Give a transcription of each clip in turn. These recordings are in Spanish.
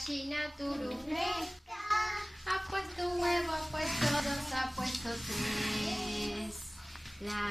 gallina turuleca ha puesto un huevo, ha puesto dos, ha puesto tres. La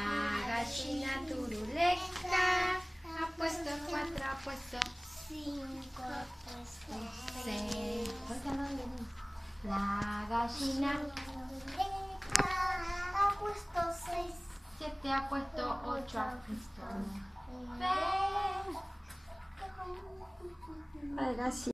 gallina turuleca ha puesto cuatro, ha puesto Cinco, ha puesto seis. La gallina turuleca ha puesto seis. siete, ha puesto ocho, ha puesto nueve.